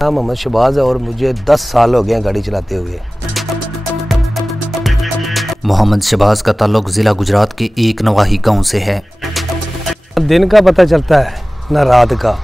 नाम मोहम्मद शबाज है और मुझे 10 साल हो गए हैं गाड़ी चलाते हुए। मोहम्मद शबाज का ताल्लुक ज़िला गुजरात के एक नवाही गाँव से है। दिन का पता चलता है ना रात का।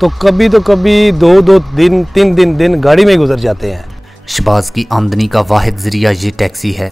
तो कभी तो कभी दो दो दिन तीन दिन दिन गाड़ी में गुजर जाते हैं। शबाज की आमदनी का वाहिद ज़रिया ये टैक्सी है।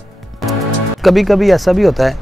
कभी कभी ऐसा भी होता है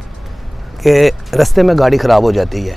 कि रास्ते में गाड़ी ख़राब हो जाती है।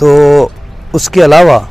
तो उसके अलावा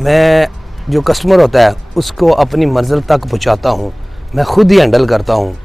मैं जो कस्टमर होता है, उसको अपनी मंजिल तक पहुँचाता हूँ। मैं ख़ुद ही हैंडल करता हूँ,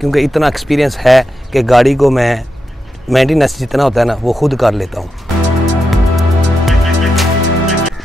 क्योंकि इतना एक्सपीरियंस है कि गाड़ी को मैं मेंटेनेंस जितना होता है ना, वो खुद कर लेता हूँ।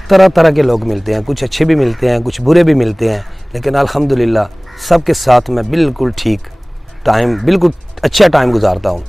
तरह तरह के लोग मिलते हैं, कुछ अच्छे भी मिलते हैं, कुछ बुरे भी मिलते हैं, लेकिन अल्हम्दुलिल्लाह, सबके साथ मैं बिल्कुल ठीक टाइम बिल्कुल अच्छा टाइम गुजारता हूँ।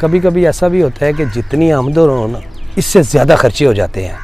कभी कभी ऐसा भी होता है कि जितनी आमदन हो ना, इससे ज़्यादा खर्चे हो जाते हैं।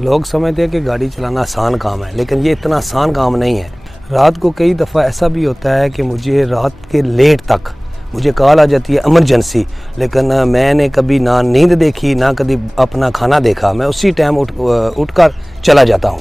लोग समझते हैं कि गाड़ी चलाना आसान काम है, लेकिन ये इतना आसान काम नहीं है। रात को कई दफ़ा ऐसा भी होता है कि मुझे रात के लेट तक, मुझे कॉल आ जाती है एमरजेंसी लेकिन मैंने कभी ना नींद देखी, ना कभी अपना खाना देखा, मैं उसी टाइम उठ उठ कर चला जाता हूँ।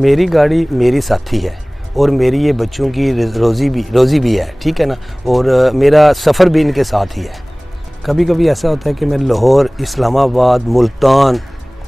मेरी गाड़ी मेरी साथी है और मेरी ये बच्चों की रोज़ी भी रोज़ी भी है, ठीक है ना? और मेरा सफ़र भी इनके साथ ही है। कभी कभी ऐसा होता है कि मैं लाहौर, इस्लामाबाद, मुल्तान,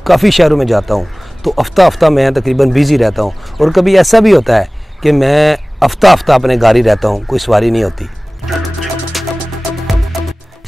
काफ़ी शहरों में जाता हूँ। तो हफ़्ता हफ़्ता मैं तकरीबन बिज़ी रहता हूँ। और कभी ऐसा भी होता है कि मैं हफ़्ता हफ़्ता अपने गाड़ी रहता हूँ, कोई सवारी नहीं होती।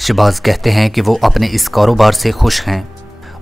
शबाज कहते हैं कि वो अपने इस कारोबार से खुश हैं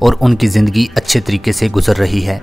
और उनकी ज़िंदगी अच्छे तरीके से गुजर रही है।